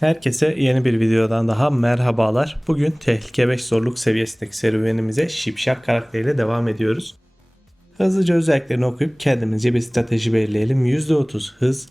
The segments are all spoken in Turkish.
Herkese yeni bir videodan daha merhabalar. Bugün Tehlike 5 zorluk seviyesindeki serüvenimize Şipşak karakteriyle devam ediyoruz. Hızlıca özelliklerini okuyup kendimizce bir strateji belirleyelim. %30 hız,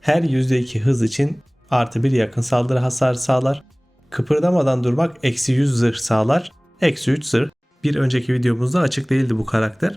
her %2 hız için artı bir yakın saldırı hasar sağlar. Kıpırdamadan durmak eksi 100 zırh sağlar. Eksi 3 zırh. Bir önceki videomuzda açık değildi bu karakter.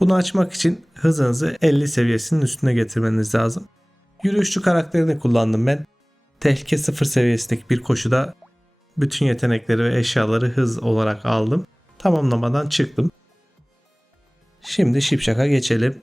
Bunu açmak için hızınızı 50 seviyesinin üstüne getirmeniz lazım. Yürüyüşçü karakterini kullandım ben. Tehlike 0 seviyesindeki bir koşuda bütün yetenekleri ve eşyaları hız olarak aldım. Tamamlamadan çıktım. Şimdi Şipşak'a geçelim.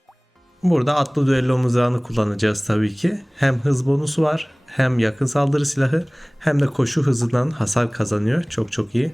Burada atlı düello mızrağını kullanacağız tabii ki. Hem hız bonusu var, hem yakın saldırı silahı, hem de koşu hızından hasar kazanıyor. Çok çok iyi.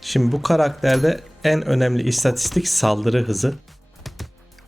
Şimdi bu karakterde en önemli istatistik saldırı hızı.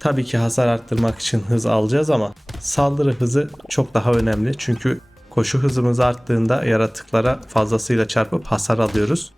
Tabii ki hasar arttırmak için hız alacağız ama saldırı hızı çok daha önemli. Çünkü koşu hızımız arttığında yaratıklara fazlasıyla çarpıp hasar alıyoruz.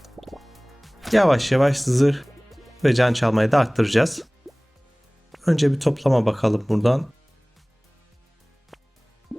Yavaş yavaş zırh ve can çalmayı da arttıracağız. Önce bir toplama bakalım buradan.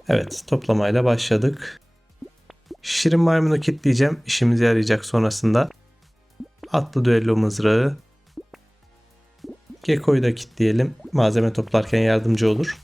Evet toplamayla başladık. Şirin maymunu kitleyeceğim. İşimize yarayacak sonrasında. Atlı düello mızrağı. Gekko'yu da kilitleyelim. Malzeme toplarken yardımcı olur.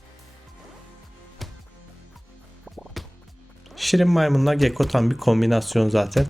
Şirin maymunla Gekko tam bir kombinasyon zaten.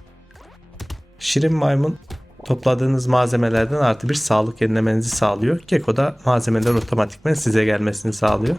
Şirin maymun topladığınız malzemelerden artı bir sağlık yenilemenizi sağlıyor. Gekko da malzemeler otomatikmen size gelmesini sağlıyor.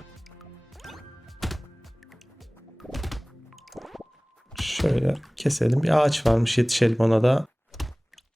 Şöyle keselim. Bir ağaç varmış yetişelim ona da.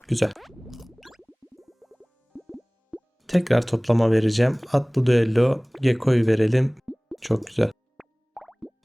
Güzel. Tekrar toplama vereceğim. Atlı düello. Gekko'yu verelim. Çok güzel.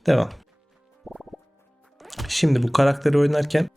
Devam. Şimdi bu karakteri oynarken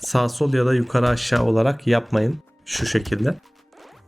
sağ sol ya da yukarı aşağı olarak yapmayın. Şu şekilde.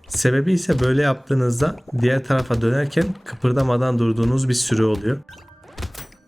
Sebebi ise böyle yaptığınızda diğer tarafa dönerken kıpırdamadan durduğunuz bir süre oluyor.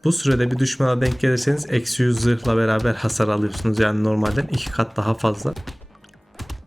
Bu sürede bir düşmana denk gelirseniz eksi 100 zırhla beraber hasar alıyorsunuz. Yani normalden iki kat daha fazla.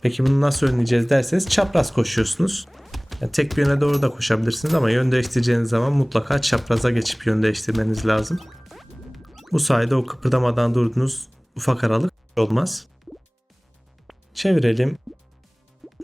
Peki bunu nasıl önleyeceğiz derseniz çapraz koşuyorsunuz. Yani tek bir yöne doğru da koşabilirsiniz ama yön değiştireceğiniz zaman mutlaka çapraza geçip yön değiştirmeniz lazım. Bu sayede o kıpırdamadan durduğunuz ufak aralık olmaz. Çevirelim.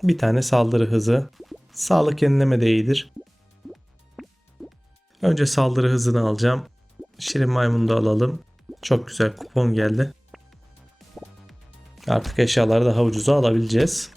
Bir tane saldırı hızı. Sağlık yenileme de iyidir. Önce saldırı hızını alacağım. Şirin maymunu da alalım. Çok güzel kupon geldi. Artık eşyaları daha ucuza alabileceğiz.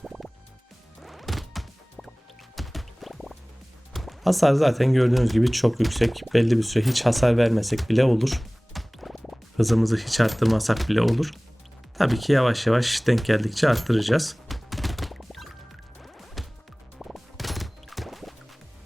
Hasar zaten gördüğünüz gibi çok yüksek. Belli bir süre hiç hasar vermesek bile olur. Hızımızı hiç arttırmasak bile olur. Tabii ki yavaş yavaş denk geldikçe arttıracağız.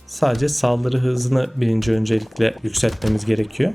Sadece saldırı hızını birinci öncelikle yükseltmemiz gerekiyor.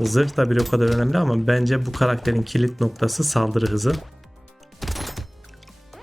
Zırh da bir o kadar önemli ama bence bu karakterin kilit noktası saldırı hızı.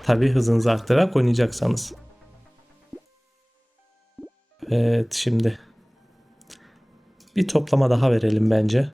Tabi hızınızı arttırarak oynayacaksanız. Evet şimdi bir toplama daha verelim bence.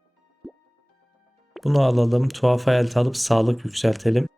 Bunu alalım. Tuhaf hayaleti alıp sağlık yükseltelim.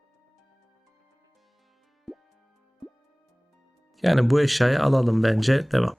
Yani bu eşyayı alalım bence. Devam.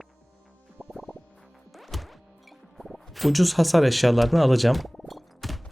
Ucuz hasar eşyalarını alacağım.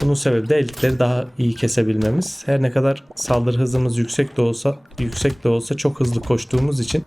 Bunun sebebi de elitleri daha iyi kesebilmemiz. Her ne kadar saldırı hızımız yüksek de olsa, yüksek de olsa çok hızlı koştuğumuz için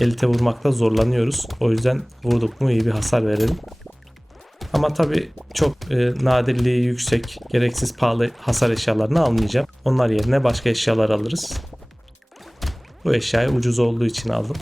elite vurmakta zorlanıyoruz. O yüzden vurduk mu iyi bir hasar verelim. Ama tabi çok e, nadirliği yüksek, gereksiz pahalı hasar eşyalarını almayacağım. Onlar yerine başka eşyalar alırız. Bu eşyayı ucuz olduğu için aldım.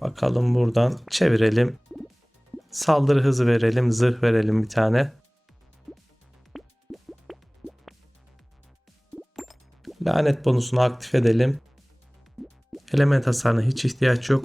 Bakalım buradan çevirelim. Saldırı hızı verelim, zırh verelim bir tane. Lanet bonusunu aktif edelim. Element hasarına hiç ihtiyaç yok.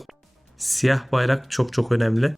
Siyah bayrak çok çok önemli.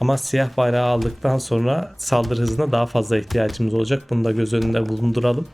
Ama siyah bayrağı aldıktan sonra saldırı hızına daha fazla ihtiyacımız olacak. Bunu da göz önünde bulunduralım.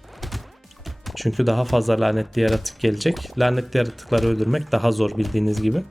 Çünkü daha fazla lanetli yaratık gelecek. Lanetli yaratıkları öldürmek daha zor bildiğiniz gibi.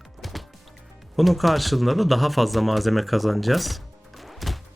Bunun karşılığında da daha fazla malzeme kazanacağız.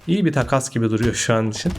İyi bir takas gibi duruyor şu an için.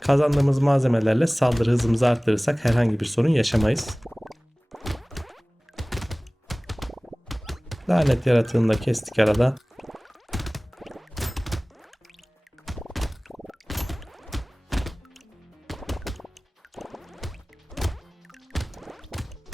Kazandığımız malzemelerle saldırı hızımızı arttırırsak herhangi bir sorun yaşamayız. Lanet yaratığını da kestik arada.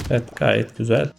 Evet gayet güzel.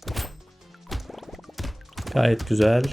Gayet güzel.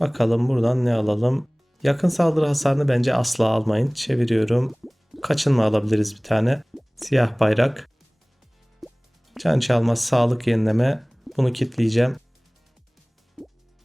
Bakalım buradan ne alalım. Yakın saldırı hasarını bence asla almayın. Çeviriyorum. Kaçınma alabiliriz bir tane. Siyah bayrak. Can çalma, sağlık yenileme. Bunu kitleyeceğim.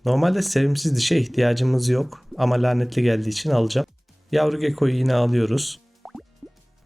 Normalde sevimsiz dişe ihtiyacımız yok. Ama lanetli geldiği için alacağım. Yavru gecko'yu yine alıyoruz.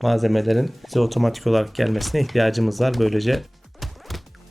Malzemelerin bize otomatik olarak gelmesine ihtiyacımız var. Böylece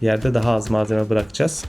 yerde daha az malzeme bırakacağız.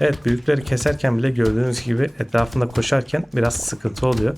Evet büyükleri keserken bile gördüğünüz gibi etrafında koşarken biraz sıkıntı oluyor.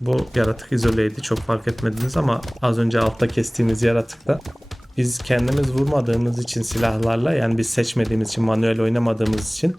Bu yaratık izoleydi çok fark etmediniz ama az önce altta kestiğimiz yaratıkta biz kendimiz vurmadığımız için silahlarla yani biz seçmediğimiz için manuel oynamadığımız için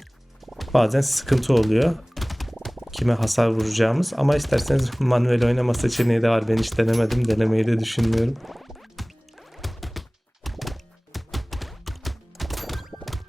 bazen sıkıntı oluyor. Kime hasar vuracağımız ama isterseniz manuel oynama seçeneği de var. Ben hiç denemedim. Denemeyi de düşünmüyorum.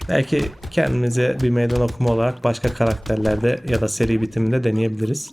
Belki kendimize bir meydan okuma olarak başka karakterlerde ya da seri bitiminde deneyebiliriz.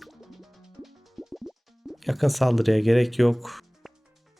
Yakın saldırıya gerek yok.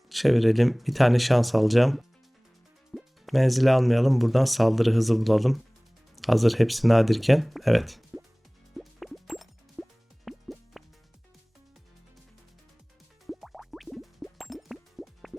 Çevirelim. Bir tane şans alacağım. Menzili almayalım. Buradan saldırı hızı bulalım. Hazır hepsi nadirken. Evet.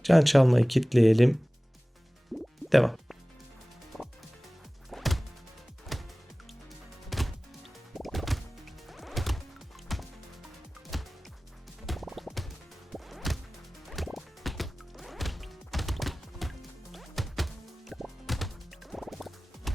Can çalmayı kitleyelim. Devam.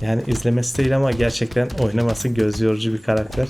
Yani izlemesi değil ama gerçekten oynaması göz yorucu bir karakter.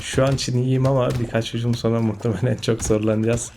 Şu an için iyiyim ama birkaç hücum sonra muhtemelen çok zorlanacağız.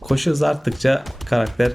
Koşu hızı arttıkça karakter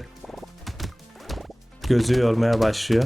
gözü yormaya başlıyor.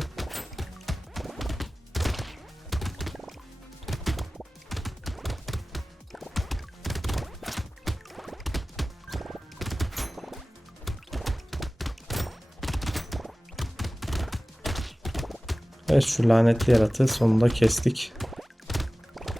Evet şu lanetli yaratığı sonunda kestik.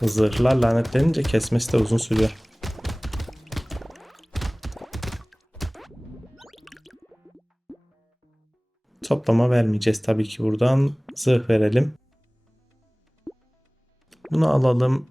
Zırhlar lanetlenince kesmesi de uzun sürüyor. Toplama vermeyeceğiz tabii ki buradan. Zırh verelim. Bunu alalım.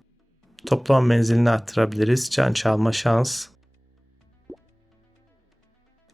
Toplam menzilini arttırabiliriz. Can çalma şans.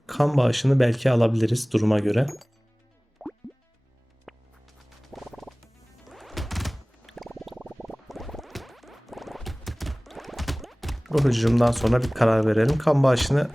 Kan bağışını belki alabiliriz duruma göre. Bu sonra bir karar verelim. Kan bağışını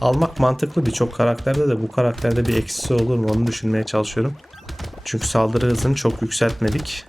almak mantıklı birçok karakterde de bu karakterde bir eksisi olur mu onu düşünmeye çalışıyorum. Çünkü saldırı hızını çok yükseltmedik.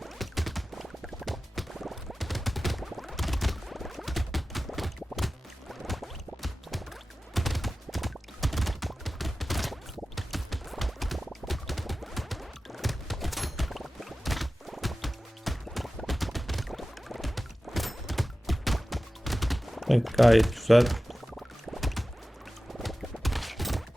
Gayet güzel.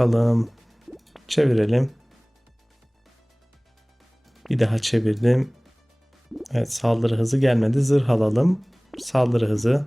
Bakalım. Çevirelim. Bir daha çevirdim. Evet saldırı hızı gelmedi. Zırh alalım. Saldırı hızı.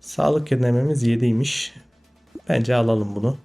Sağlık yenilememiz 7'ymiş. Bence alalım bunu.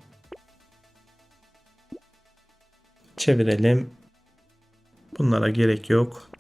Çevirelim. Bunlara gerek yok.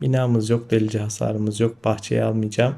Binamız yok. Delici hasarımız yok. Bahçeye almayacağım.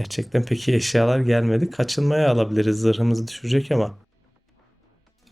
Gerçekten peki eşyalar gelmedi. Kaçınmaya alabiliriz. Zırhımızı düşürecek ama.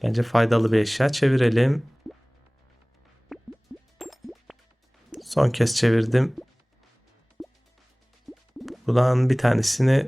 Bence faydalı bir eşya. Çevirelim. Son kez çevirdim. Buradan bir tanesini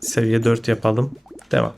seviye 4 yapalım. Devam.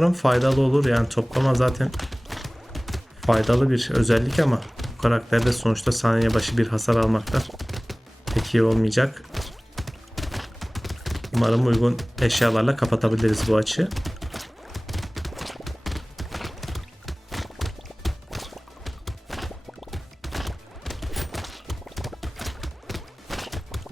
Umarım faydalı olur. Yani toplama zaten faydalı bir özellik ama bu karakterde sonuçta saniye başı bir hasar almakta pek iyi olmayacak. Umarım uygun eşyalarla kapatabiliriz bu açığı.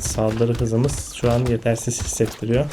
Evet saldırı hızımız şu an yetersiz hissettiriyor.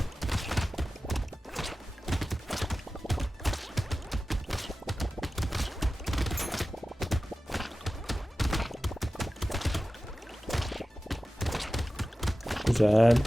Güzel.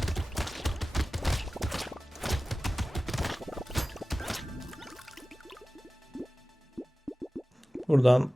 Buradan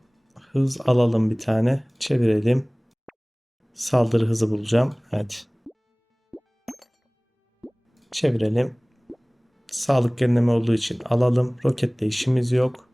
hız alalım bir tane. Çevirelim. Saldırı hızı bulacağım. Evet. Çevirelim. Sağlık gerileme olduğu için alalım. Roketle işimiz yok.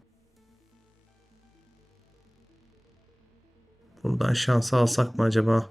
Buradan şansı alsak mı acaba?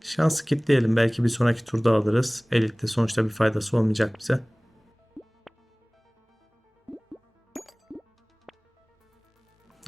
Şansı kilitleyelim. Belki bir sonraki turda alırız. Elite sonuçta bir faydası olmayacak bize.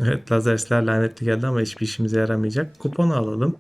Evet lazersler lanetli geldi ama hiçbir işimize yaramayacak. Kuponu alalım.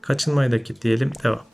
Kaçınmayı da kilitleyelim. Devam.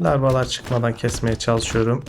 Larvalar çıkmadan kesmeye çalışıyorum.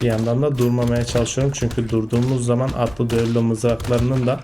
Bir yandan da durmamaya çalışıyorum. Çünkü durduğumuz zaman atlı düello mızraklarının da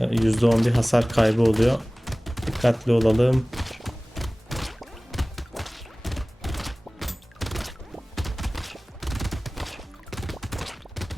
%10 bir hasar kaybı oluyor. Dikkatli olalım.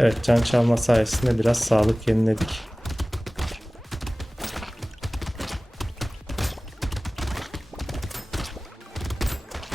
Evet can çalma sayesinde biraz sağlık yeniledik.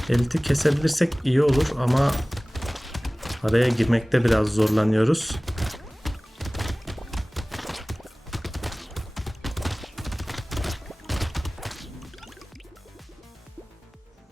Eliti kesebilirsek iyi olur ama araya girmekte biraz zorlanıyoruz.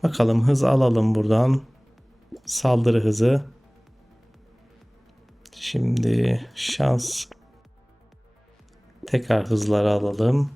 Bakalım hız alalım buradan. Saldırı hızı. Şimdi şans. Tekrar hızları alalım.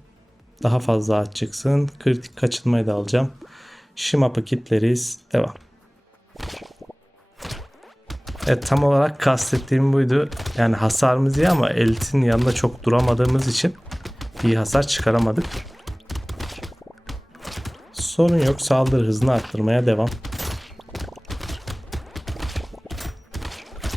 Daha fazla at çıksın. Kritik kaçınmayı da alacağım. Şimap'ı kitleriz. Devam. Evet tam olarak kastettiğim buydu. Yani hasarımız iyi ama elitin yanında çok duramadığımız için iyi hasar çıkaramadık. Sorun yok. Saldırı hızını arttırmaya devam.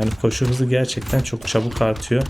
Yani koşu hızı gerçekten çok çabuk artıyor.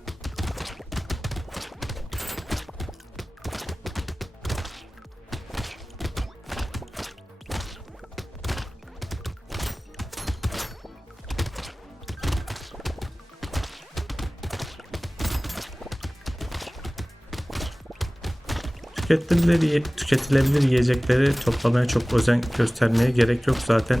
Tüketilebilir, yiyecekleri toplamaya çok özen göstermeye gerek yok. Zaten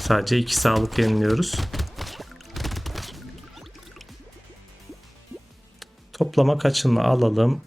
sadece iki sağlık yeniliyoruz. Toplama kaçınma alalım.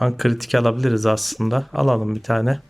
An kritik alabiliriz aslında. Alalım bir tane.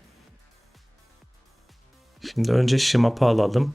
Şimdi önce şimapı alalım.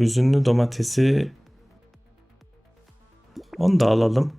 Hüzünlü domatesi onu da alalım.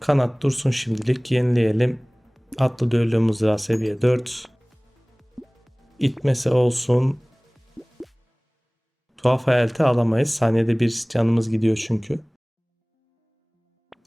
Kanat dursun şimdilik. Yenileyelim. Atlı düello mızrağı seviye 4. İtmesi olsun. Tuhaf hayalete alamayız. Saniyede bir canımız gidiyor çünkü.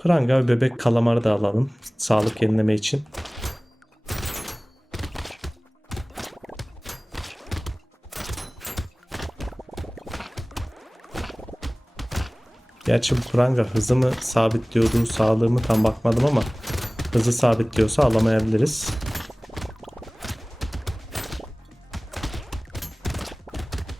Pranga ve bebek kalamarı da alalım. Sağlık yenileme için. Gerçi bu pranga hızımı sabitliyordu, sağlığımı tam bakmadım ama hızı sabitliyorsa alamayabiliriz.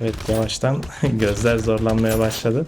Evet yavaştan gözler zorlanmaya başladı.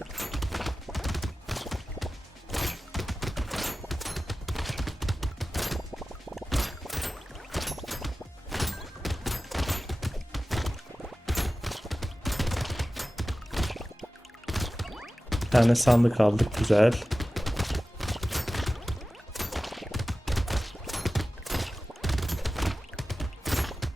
Tane sandık aldık güzel.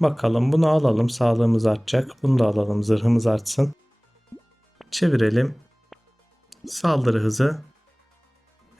Bakalım bunu alalım. Sağlığımız artacak. Bunu da alalım. Zırhımız artsın. Çevirelim. Saldırı hızı.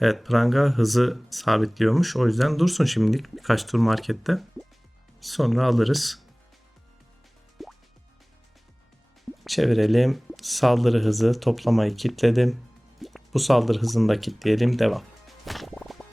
Evet pranga hızı sabitliyormuş. O yüzden dursun şimdilik birkaç tur markette. Sonra alırız. Çevirelim. Saldırı hızı toplamayı kilitledim. Bu saldırı hızını da kilitleyelim. Devam.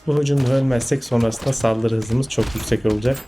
Bu hücumda ölmezsek sonrasında saldırı hızımız çok yüksek olacak.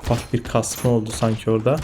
Ufak bir kasma oldu sanki orada.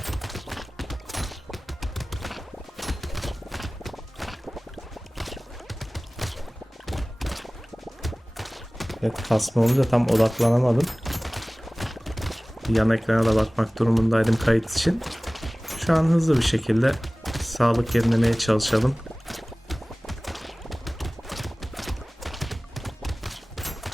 Evet kasma olunca tam odaklanamadım. Yan ekrana da bakmak durumundaydım kayıt için. Şu an hızlı bir şekilde sağlık yenilemeye çalışalım.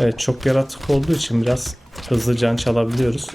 Evet çok yaratık olduğu için biraz hızlı can çalabiliyoruz.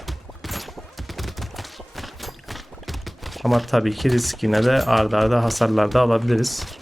Ama tabii ki risk yine de ardarda arda hasarlar da alabiliriz.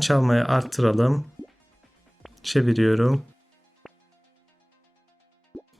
Can çalmayı arttıralım. Çeviriyorum.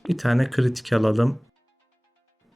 Bir tane kritik alalım.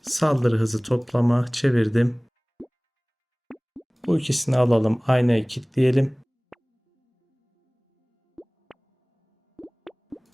Saldırı hızı toplama çevirdim. Bu ikisini alalım. Aynayı kilitleyelim.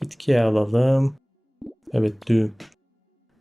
Bitkiye alalım. Evet düğüm.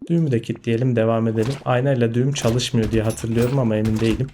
Düğümü de kilitleyelim. Devam edelim. Aynayla düğüm çalışmıyor diye hatırlıyorum ama emin değilim.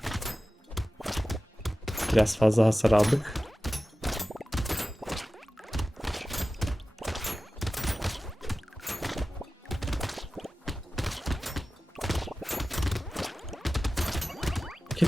Biraz fazla hasar aldık.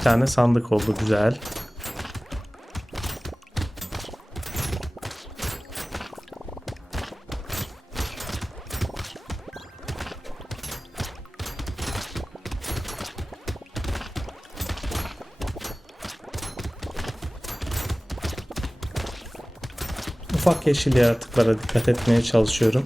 Tane sandık oldu güzel. Ufak yeşil yaratıklara dikkat etmeye çalışıyorum.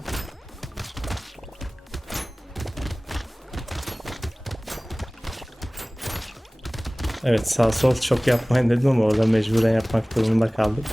Evet sağ sol çok yapmayın dedim ama orada mecburen yapmak durumunda kaldık.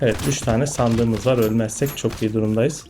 Evet 3 tane sandığımız var. Ölmezsek çok iyi durumdayız.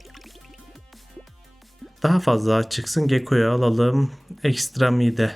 Daha fazla çıksın. Gekko'yu alalım. Ekstra mide.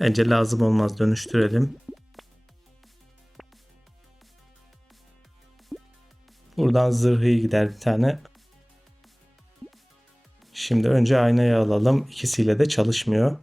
Bence lazım olmaz. Dönüştürelim. Buradan zırhı gider bir tane. Şimdi önce aynayı alalım. İkisiyle de çalışmıyor.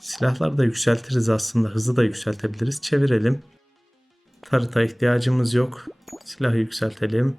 Silahları da yükseltiriz aslında. Hızı da yükseltebiliriz. Çevirelim. Tarıta ihtiyacımız yok. Silahı yükseltelim.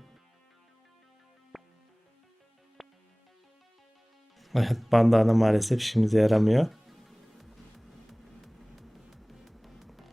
Evet bandana maalesef işimize yaramıyor.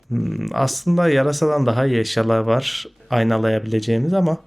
Hmm, aslında yarasadan daha iyi eşyalar var aynalayabileceğimiz ama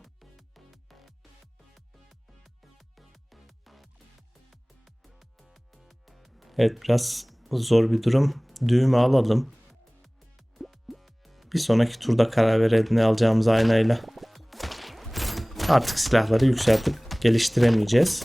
Evet biraz zor bir durum. Düğümü alalım. Bir sonraki turda karar verelim ne alacağımız aynayla. Artık silahları yükseltip geliştiremeyeceğiz.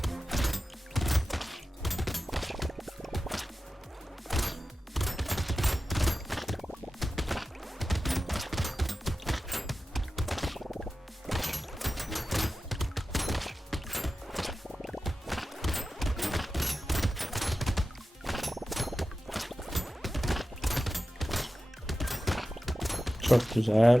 Çok güzel.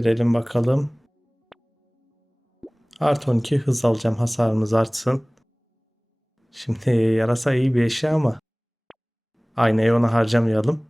Çevirelim bakalım. Artı 12 hız alacağım hasarımız artsın. Şimdi yarasa iyi bir eşya ama aynayı ona harcamayalım.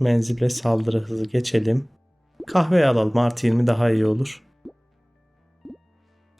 Menzil ve saldırı hızı geçelim. Kahve alalım artı 20 daha iyi olur.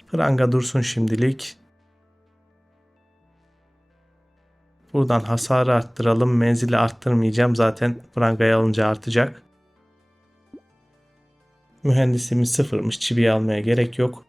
Pranga dursun şimdilik. Buradan hasarı arttıralım. Menzili arttırmayacağım. Zaten prangayı alınca artacak. Mühendisimiz sıfırmış. Çiviyi almaya gerek yok.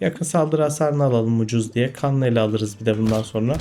Yakın saldırı hasarını alalım ucuz diye. Kanlı ele alırız bir de bundan sonra.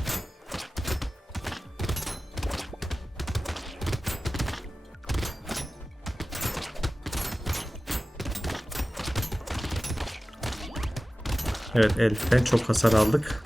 Evet elden çok hasar aldık.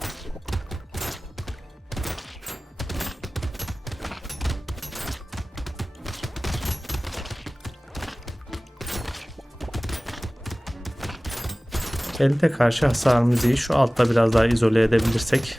Elde karşı hasarımız iyi. Şu altta biraz daha izole edebilirsek.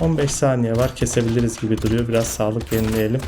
...15 saniye var kesebiliriz gibi duruyor. Biraz sağlık yenileyelim.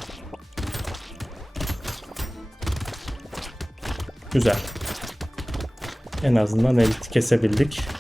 Güzel. En azından elit kesebildik.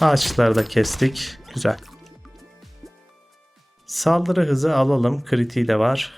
Ağaçları da kestik. Güzel. Saldırı hızı alalım. Kritiği var.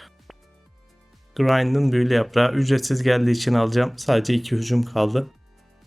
Grind'ın büyülü yaprağı ücretsiz geldiği için alacağım. Sadece iki hücum kaldı.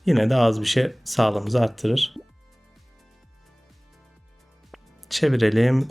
Yine de az bir şey sağlığımızı arttırır. Çevirelim.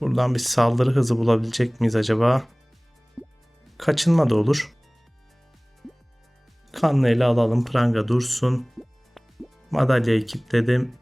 Buradan bir saldırı hızı bulabilecek miyiz acaba? Kaçınma da olur. Kanlı ele alalım. Pranga dursun. Madalyayı kilitledim.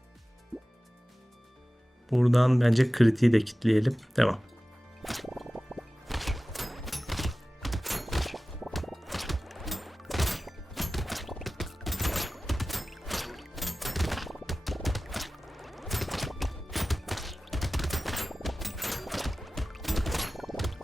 Buradan bence kritiği de kilitleyelim. Devam.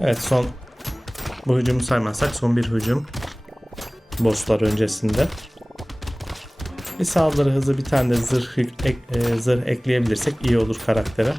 Evet son bu hücumu saymazsak son bir hücum. Bosslar öncesinde. Bir saldırı hızı bir tane de zırh, ek, e, zırh ekleyebilirsek iyi olur karaktere.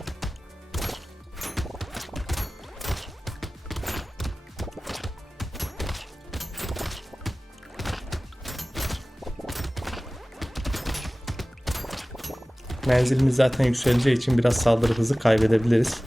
Menzilimiz zaten yükseleceği için biraz saldırı hızı kaybedebiliriz.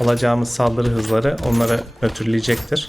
Alacağımız saldırı hızları onlara nötrleyecektir.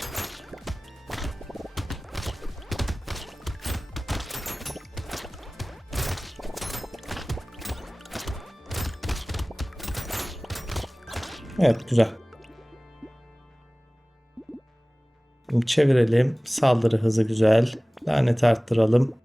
Güzel. Şimdi çevirelim. Saldırı hızı güzel. Lanet arttıralım.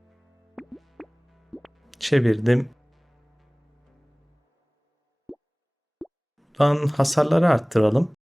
Çevirdim. Buradan hasarları arttıralım.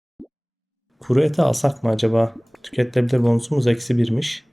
Kuru eti alsak mı acaba? Tüketilebilir bonusumuz eksi birmiş.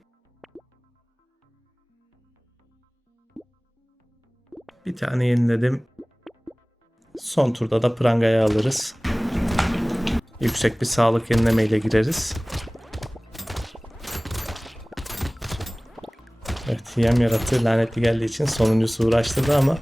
Bir tane yeniledim. Son turda da prangayı alırız. Yüksek bir sağlık yenilemeyle gireriz. Evet yem yaratığı lanetli geldiği için sonuncusu uğraştırdı ama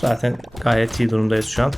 zaten gayet iyi durumdayız şu an.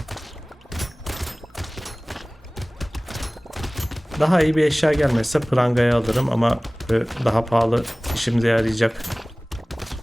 Daha iyi bir eşya gelmezse prangayı alırım ama e, daha pahalı işimize yarayacak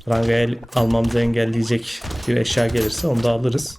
prangayı almamızı engelleyecek bir eşya gelirse onu da alırız.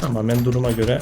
Tamamen duruma göre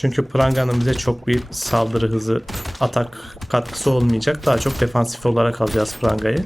çünkü Pranga'nın bize çok bir saldırı hızı, atak katkısı olmayacak. Daha çok defansif olarak alacağız Pranga'yı.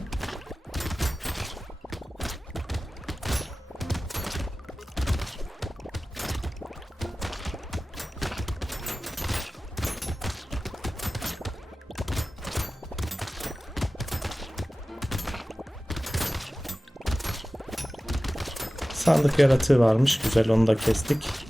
Sandık yaratığı varmış. Güzel onu da kestik.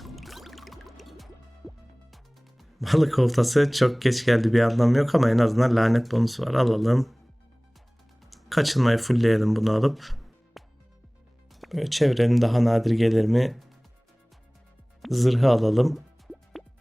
Balık oltası çok geç geldi bir anlamı yok ama en azından lanet bonusu var. Alalım. Kaçınmayı fullleyelim bunu alıp. Böyle çevrenin daha nadir gelir mi? Zırhı alalım.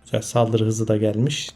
Güzel saldırı hızı da gelmiş.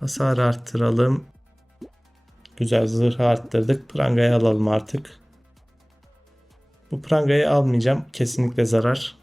Hasarı arttıralım. Güzel zırhı arttırdık. Prangayı alalım artık. Bu prangayı almayacağım. Kesinlikle zarar.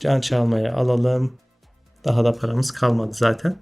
Can çalmayı alalım. Daha da paramız kalmadı zaten.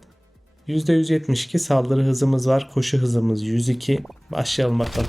%172 saldırı hızımız var. Koşu hızımız 102. Başlayalım bakalım.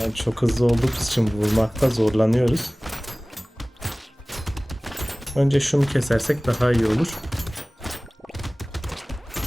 Yani çok hızlı olduğumuz için vurmakta zorlanıyoruz. Önce şunu kesersek daha iyi olur.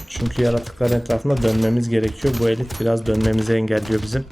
Çünkü yaratıkların etrafında dönmemiz gerekiyor. Bu elit biraz dönmemizi engelliyor bizim.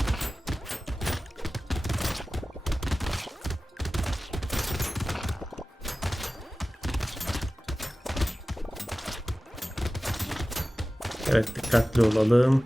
Evet dikkatli olalım.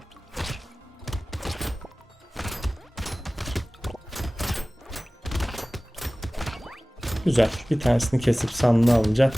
Güzel. Bir tanesini kesip sandığı alınca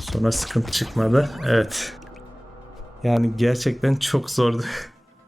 sonra sıkıntı çıkmadı. Evet. Yani gerçekten çok zordu.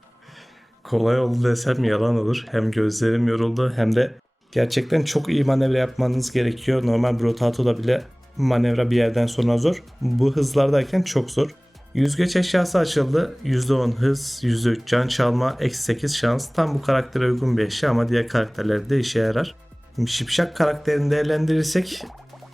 Kolay oldu desem yalan olur. Hem gözlerim yoruldu hem de gerçekten çok iyi manevra yapmanız gerekiyor. Normal Brotato'da bile manevra bir yerden sonra zor. Bu hızlardayken çok zor. Yüzgeç eşyası açıldı. %10 hız, %3 can çalma, eksi 8 şans. Tam bu karaktere uygun bir eşya ama diğer karakterlerde de işe yarar. Şimdi Şipşak karakterini değerlendirirsek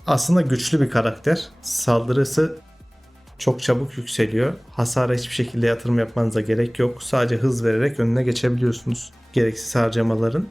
aslında güçlü bir karakter. Saldırısı çok çabuk yükseliyor. Hasara hiçbir şekilde yatırım yapmanıza gerek yok. Sadece hız vererek önüne geçebiliyorsunuz gereksiz harcamaların.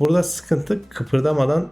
Burada sıkıntı kıpırdamadan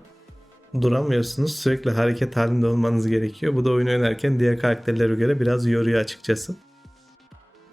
duramıyorsunuz. Sürekli hareket halinde olmanız gerekiyor. Bu da oyunu oynarken diğer karakterlere göre biraz yoruyor açıkçası.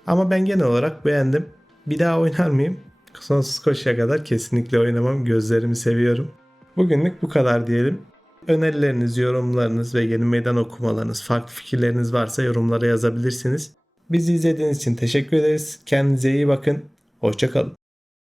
Ama ben genel olarak beğendim. Bir daha oynar mıyım? Sonsuz koşuya kadar kesinlikle oynamam. Gözlerimi seviyorum. Bugünlük bu kadar diyelim. Önerileriniz, yorumlarınız ve yeni meydan okumalarınız, farklı fikirleriniz varsa yorumlara yazabilirsiniz. Bizi izlediğiniz için teşekkür ederiz. Kendinize iyi bakın. Hoşçakalın.